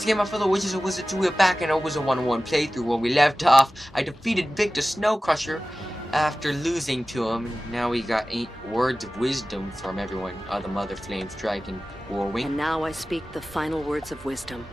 once again, my fellow witches and wizards, we are back in a Wizard 101 playthrough where we left off. I defeated Victor Snowcrusher after losing to him. Now we got eight words of wisdom from everyone. Uh, the Mother Flames Dragon Warwing. And now I speak the final words of wisdom.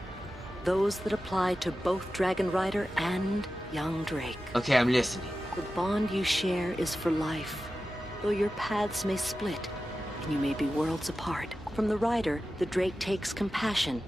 Those that apply to both Dragon Rider and young Drake. Okay, I'm listening. The bond you share is for life. Though your paths may split, and you may be worlds apart. From the Rider, the Drake takes compassion.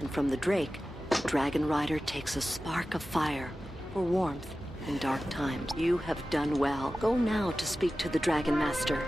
And from the Drake, Dragon Rider takes a spark of fire for warmth in dark times. You have done well. Go now to speak to the Dragon Master.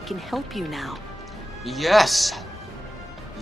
He can help you now. Yes!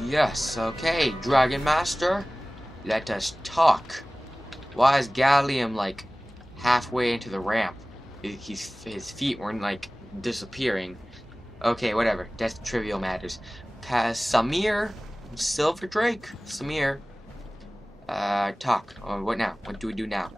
Yes, okay, Dragon Master. Let us talk. Why is Gallium like halfway into the ramp? His, his feet weren't like disappearing. Okay, whatever. That's trivial matters. Samir, Silver Drake, Samir. Uh, talk. Uh, what now? What do we do now?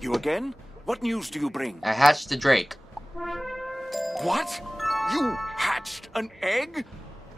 You again? What news do you bring? I hatched the Drake. What? You hatched an egg?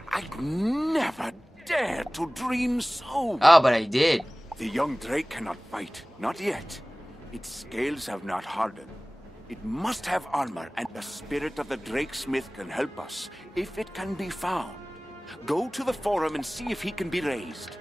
I'd never dare to dream so. Oh, but I did. The young Drake cannot fight. Not yet. Its scales have not hardened. It must have armor, and the spirit of the Drake Smith can help us, if it can be found. Go to the forum and see if he can be raised.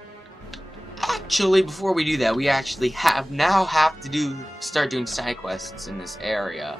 Actually, before we do that, we actually have now have to do start doing side quests in this area.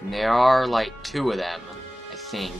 And there are like two of them, I think.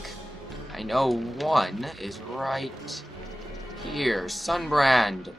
I know one is right here. Sunbrand.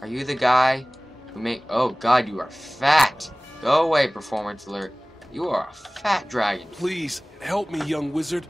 Are you the guy who make? Oh God, you are fat. Go away, performance alert. You are a fat dragon. Please, help me, young wizard.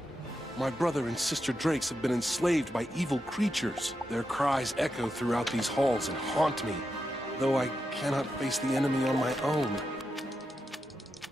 My brother and sister Drakes have been enslaved by evil creatures. Their cries echo throughout these halls and haunt me, though I cannot face the enemy on my own.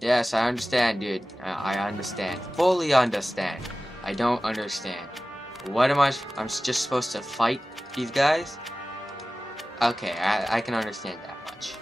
Yes, I understand, dude. I, I understand. Fully understand. I don't understand. What am I? I'm just supposed to fight these guys? Okay, I, I can understand that much.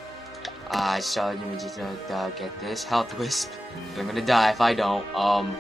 Uh, so let me just uh, get this health wisp. I'm gonna die if I don't. Um.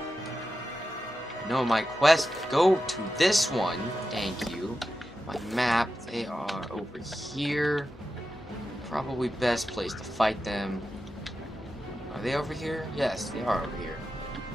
No, my quest. Go to this one. Thank you. My map. They are over here. Probably best place to fight them. Are they over here? Yes, they are over here.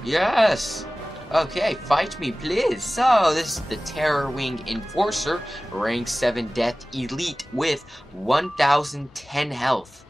Yes! Okay, fight me, please. So, this is the Terror Wing Enforcer, rank 7 Death Elite with 1010 health.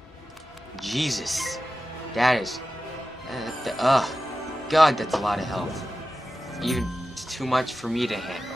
Jesus. That is... Uh, the, uh, God, that's a lot of health. Even too much for me to handle.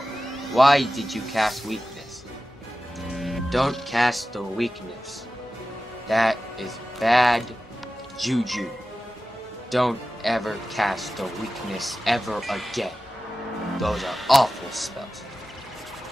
Why did you cast weakness? Don't cast the weakness. That is bad juju. Don't ever cast the weakness ever again. Those are awful spells.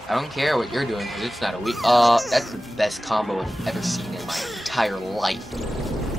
I don't care what you're doing because it's not a weak. Uh, that's the best combo I've ever seen in my entire life.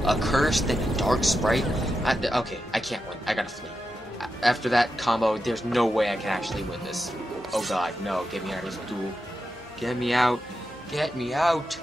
A curse, then a dark sprite. I, okay, I can't win. I gotta flee. After that combo, there's no way I can actually win this. Oh god, no, get me out of this duel. Get me out. Get me out.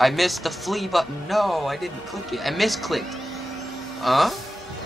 I missed the flee button. No, I didn't click it. I misclicked. Huh?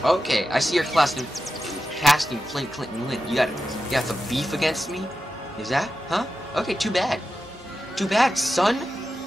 Okay, I see you're casting, casting Flint Clinton Lint. You got, you got some beef against me? Is that? Huh? Okay, too bad. Too bad, son.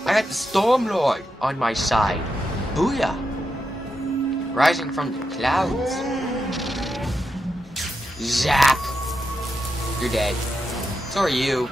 I got the Stormlord on my side. Booyah. Rising from the clouds. Zap. You're dead. So are you.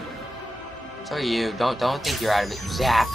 So are you. Don't don't think you're out of it. Zap.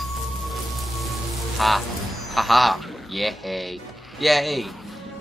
Ha. Ha ha. Yay. Yay.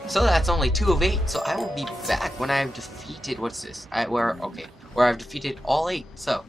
So that's only two of eight. So I will be back when I have defeated. What's this? I where okay. Where I've defeated all eight. So,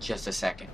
just a second.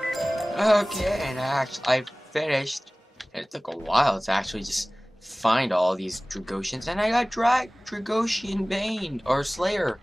Okay, and I actually I've finished. It took a while to actually just find all these Draconians, and I got Dra Draconian Bane or Slayer.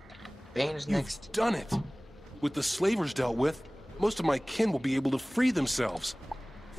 Bane is You've next. done it. With the slavers dealt with, most of my kin will be able to free themselves.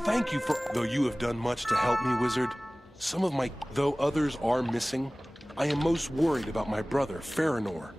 Thank you for. Though you have done much to help me, wizard. Some of my. Though others are missing, I am most worried about my brother, Farinor.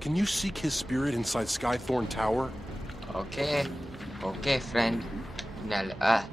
Can you seek his spirit inside Skythorn Tower? Okay, okay, friend. Now, uh,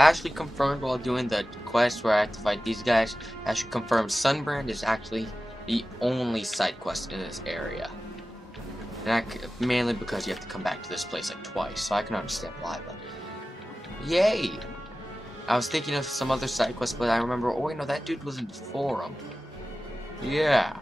actually confirmed while doing the quest where I have to fight these guys. I actually confirmed Sunbrand is actually the only side quest in this area. And I mainly because you have to come back to this place like twice, so I can understand why, but Yay! I was thinking of some other side quests, but I remember, oh wait, no, that dude was in the forum. Yeah.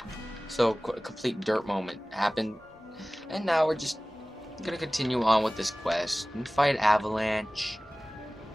So, a complete dirt moment happened. And now we're just gonna continue on with this quest and fight Avalanche.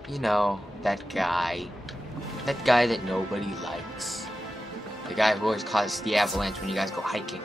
You know, that guy. That guy that nobody likes. The guy who always causes the avalanche when you guys go hiking.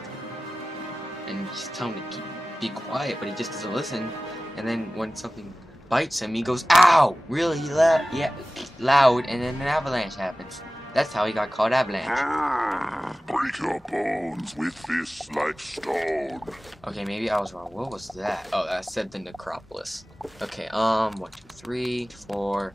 And just tell him to keep, be quiet, but he just doesn't listen. And then when something bites him, he goes, ow, really loud, yeah, loud, and then an avalanche happens. That's how he got called Avalanche. Ah, break your bones with this like stone. Okay, maybe I was wrong. What was that? Oh, I said the necropolis. Okay, um, one, two, three, four,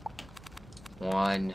one.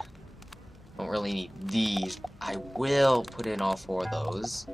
Don't really need these. I will put in all four of those.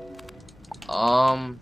Um,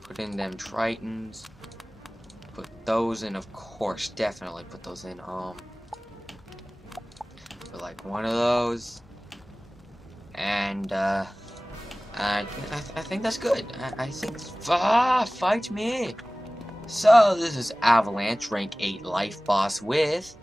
put in them tritons. Put those in, of course, definitely put those in. Um, like one of those. And, uh, I, I, th I think that's good. I, I think, ah, fight me. So, this is Avalanche, rank 8 life boss with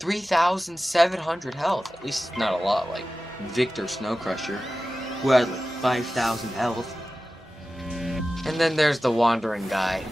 3,700 health. At least not a lot, like Victor Snowcrusher, who had like 5,000 health. And then there's the Wandering guy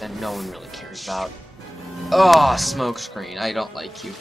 that no one really cares about. Oh, smokescreen. I don't like you.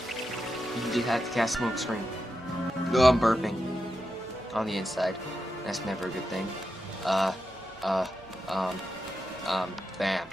You just have to cast smoke screen. Oh, I'm burping. On the inside. That's never a good thing. Uh, uh, um, um, bam.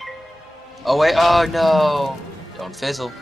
Oh wait, oh no! Don't fizzle.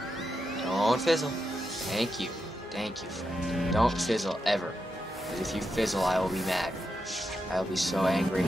Don't fizzle. Thank you. Thank you, friend. Don't fizzle ever. Because if you fizzle, I will be mad. I will be so angry.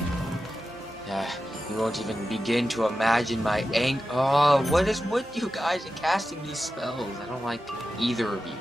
Yeah, you won't even begin to imagine my ang- Oh, what is with you guys in casting these spells? I don't like either of you.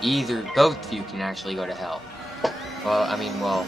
Either, both of you can actually go to hell. Well, I mean, well,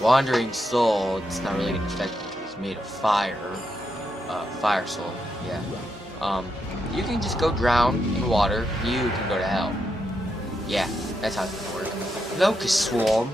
Wandering Soul, it's not really going to affect me because it's made of fire. Uh, fire Soul, yeah. Um, you can just go drown in water. You can go to hell. Yeah, that's how it's gonna work. Locust Swarm.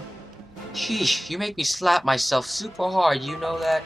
Sheesh, you make me slap myself super hard. You know that?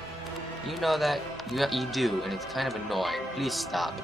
You know that? You, you do, and it's kind of annoying. Please stop.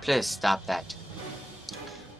Please stop that.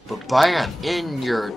But bam! In your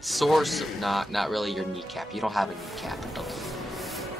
source of not not really your kneecap. You don't have a kneecap. Okay.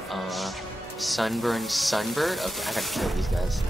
Uh sunburn sunbird? Okay, I gotta kill these guys.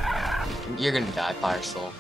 You're gonna die, Fire Soul.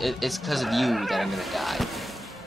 It, it's because of you that I'm gonna die.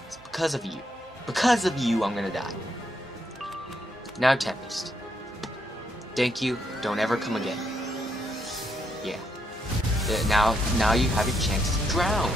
It's because of you. Because of you, I'm gonna die. Now, Tempest. Thank you. Don't ever come again. Yeah. Uh, Now, now you have your chance to drown.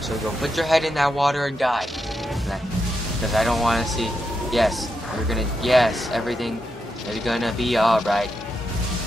So go put your head in that water and die. Because I don't want to see. Yes, you're gonna. Yes, everything is gonna be alright.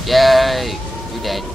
Yay! You're dead.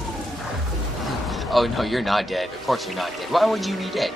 Oh no, you're not dead. Of course you're not dead. Why would you be dead?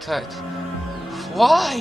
Cut. Why?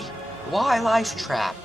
Why life trap?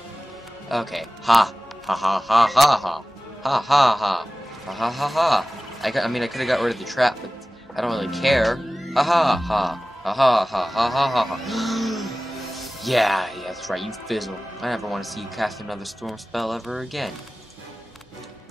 Okay. Ha. Ha ha ha ha ha. Ha ha ha. Ha ha ha. I, got, I mean, I could have got rid of the trap, but I don't really care. Ha ha ha. Ha ha ha ha ha ha ha. Yeah, yeah, that's right. You fizzle. I never want to see you cast another storm spell ever again.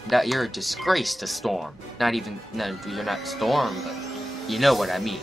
That you're a disgrace to Storm. Not even, no, you're not Storm, but you know what I mean.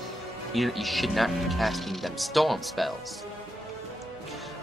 You, you should not be casting them Storm spells.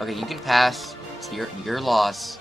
Okay, you can pass. It's your, your loss.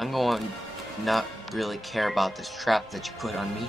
I'm going to not really care about this trap that you put on me.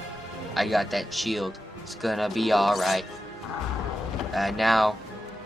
I got that shield. It's gonna be alright. Uh, now,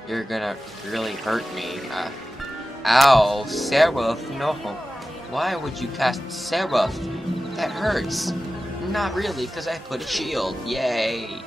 you're gonna really hurt me. Uh, ow, Seraph, no. Why would you cast Seraph? That hurts. Not really, because I put a shield. Yay.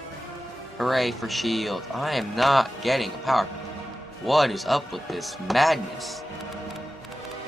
Hooray for shield. I am not getting a power. What is up with this madness?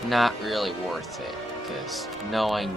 Not really worth it, because knowing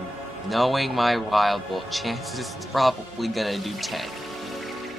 knowing my wild bolt chances, it's probably gonna do 10.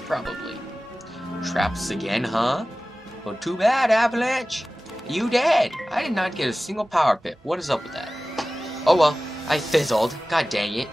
Probably. Traps again, huh? Well, too bad, Avalanche. You dead. I did not get a single power pip. What is up with that? Oh well, I fizzled. God dang it.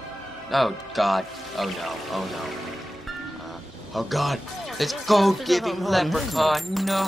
Oh god. Oh no. Oh no. Uh, oh god. It's gold giving leprechaun. No.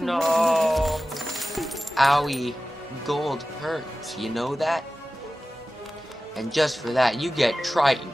No. Owie. Gold hurts. You know that? And just for that, you get Triton.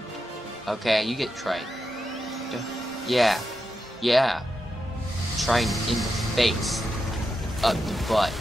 Okay, you get Triton. Yeah. Yeah. Triton in the face. Up the butt.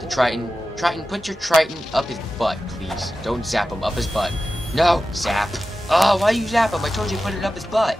The Triton. Triton, put your Triton up his butt, please. Don't zap him up his butt. No, zap. Oh, why you zap him? I told you put it up his butt.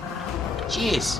Jeez.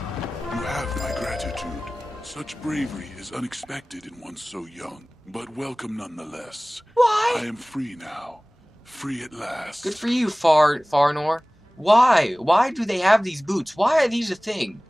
You have my gratitude. Such bravery is unexpected in one so young, but welcome nonetheless. Why? I am free now. Free at last. Good for you, Far Farnor. Why? Why do they have these boots? Why are these a thing?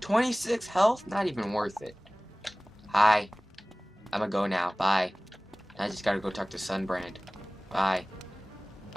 26 health? Not even worth it. Hi. I'm gonna go now. Bye. I just gotta go talk to Sunbrand. Bye.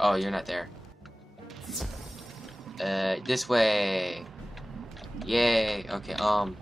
Oh, you're not there. Uh, this way. Yay. Okay, um.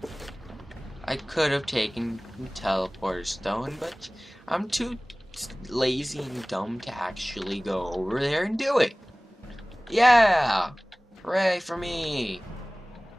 I could have taken teleporter stone, but I'm too lazy and dumb to actually go over there and do it. Yeah! Hooray for me!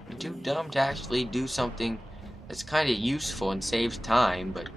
I'm too dumb to actually do something that's kind of useful and saves time, but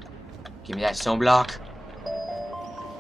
give me that stone block.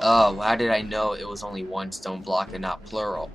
Oh, how did I know it was only one stone block and not plural?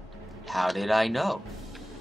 How did I know?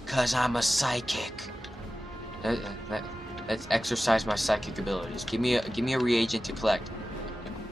Cause I'm a psychic. Let, let, let's exercise my psychic abilities. Give me a give me a reagent to collect.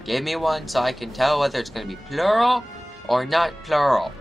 Give me one so I can tell whether it's gonna be plural or not plural.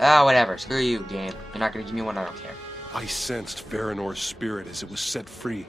Ah, whatever. Screw you, game. You're not gonna give me one. I don't care. I sensed Varanor's spirit as it was set free.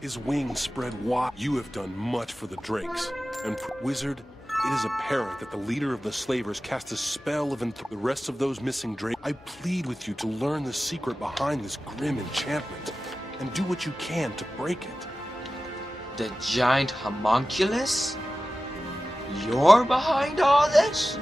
His wings spread wide. You have done much for the Drakes. And, Wizard, it is apparent that the leader of the slavers cast a spell of enth- the rest of those missing Drakes. I plead with you to learn the secret behind this grim enchantment and do what you can to break it. The giant homunculus? You're behind all this?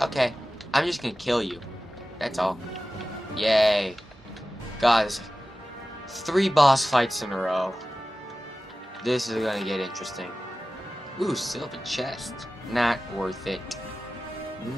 Okay, I'm just gonna kill you. That's all. Yay. Guys, three boss fights in a row. This is gonna get interesting. Ooh, silver chest. Not worth it.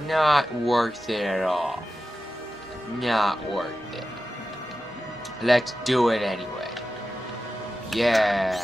Not worth it at all. Not worth it. Let's do it anyway. Yeah.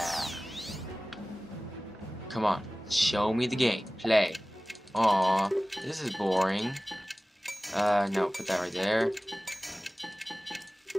Come on. Show me the game. Play. Aw, this is boring. Uh, no, put that right there.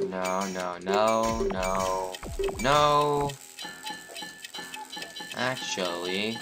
No, no, no, no, no. Actually,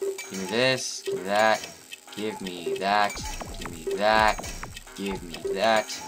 give me this, give me that, give me that, give me that, give me that.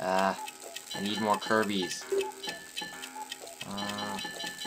Uh, I need more Kirby's. Uh,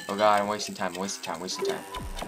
oh god, I'm wasting time, I'm wasting time, wasting time.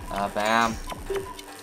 Uh, bam,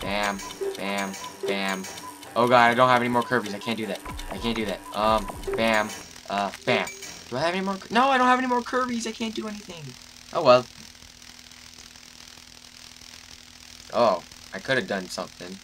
bam, bam, bam. Oh god, I don't have any more Kirby's, I can't do that. I can't do that. Um, bam, uh, bam. Do I have any more? No, I don't have any more Kirby's, I can't do anything. Oh well. Oh, I could have done something.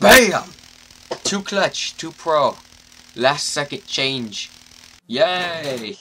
BAM! Too clutch, too pro. Last second change. Yay!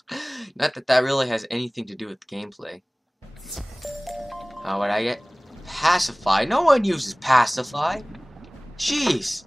Not that that really has anything to do with gameplay. How would I get? Pacify? No one uses Pacify. Jeez.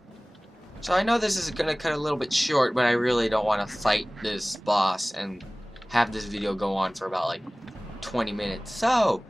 So I know this is gonna cut a little bit short, but I really don't want to fight this boss and have this video go on for about like 20 minutes. So,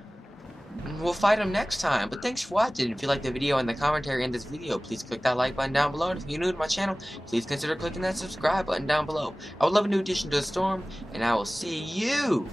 we'll fight him next time. But thanks for watching. If you like the video and the commentary in this video, please click that like button down below. And if you're new to my channel, please consider clicking that subscribe button down below. I would love a new addition to the storm, and I will see you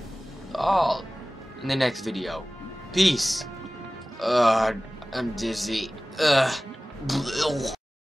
all in the next video. Peace. Ugh, I'm dizzy. Ugh.